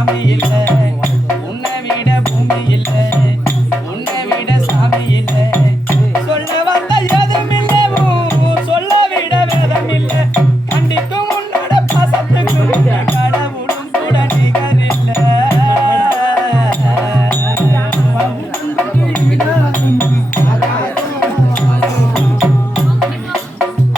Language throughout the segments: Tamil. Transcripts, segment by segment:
சாமி இல்ல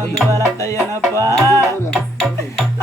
சுமந்து வளர்த்த எனப்பா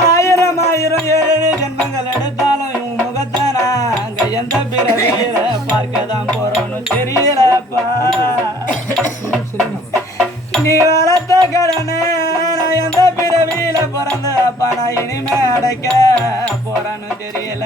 ஆயிரம் ஆயிரம் ஏழு ஜென்மங்கள் எடுத்தாலும் இவன் முகத்தை நாங்க எந்த பிறவியில பார்க்க தான் போறோம்னு தெரியலப்பா. நீ வளர்த்த கடனை நான் எந்த பிறவியில பிறந்த அப்பா? நான் இனிமே அடைக்க போறேன்னு தெரியல.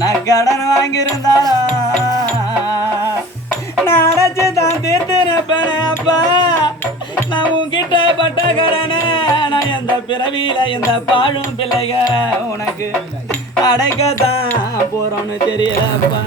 நான் கடன் வாங்கியிருந்தாலும் நான் அடைச்சு தான் தீர்த்து நான் எந்த பிறவியில இந்த பாழும் பிள்ளைக உனக்கு அடைக்கத்தான் போறோம்னு தெரியலப்பா.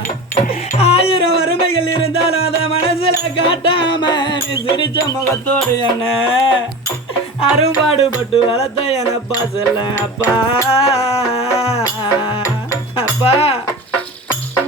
ஆயிரம் வறுமைகள் இருந்தாலும் அதை மனசுல காட்டாம நீ சிரிச்ச முகத்தோடு என்ன? அரும்பாடுபட்டு வளர்த்த எனப்பா சொல்ல அப்பா. அப்பா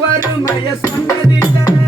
வறுமைய சொன்னதில்லை.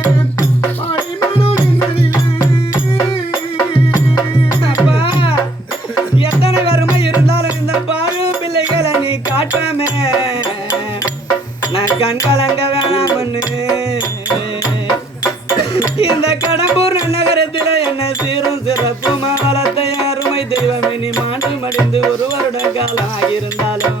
இந்த கடம்பூர் நகரத்தில் என்ன சீரும் சிறப்புமா வளர்த்த அருமை தெய்வம் இனி மாண்டு மடிந்து ஒரு வருட காலம் ஆகியிருந்தாலும்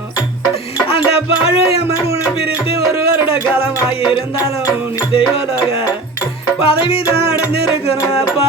அந்த பாழையம்மன் உன்னை பிரித்து ஒரு வருட காலம் ஆகியிருந்தாலும் நீ தெய்வலோக பதவி தான் அடைஞ்சிருக்கிறோம் அப்பா.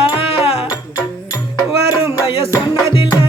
வறுமைய சொன்னதில்லை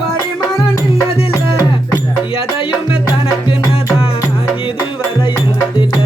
வரிமானம் நின்னதில்லை எதையுமே தனக்குன்னதான் இதுவரை இருந்ததில்லை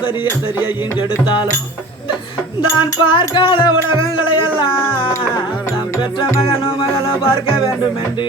சரிய சரிய ஈண்டெடுத்தாலும் தான் பார்க்காத உலகங்களை எல்லாம் தான் பெற்ற மகனோ மகளோ பார்க்க வேண்டும் என்று.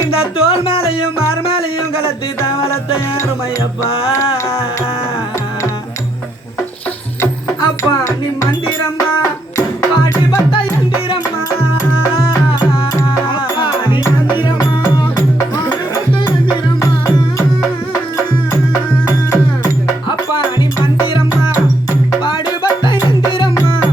இந்த தோல் மேலையும் மார் மேலையும் கலத்தி தான் வளர்த்த அருமையப்பா அப்பா நீ மந்திரம்மா பாடி பாடுபட்ட எந்திரம்மா.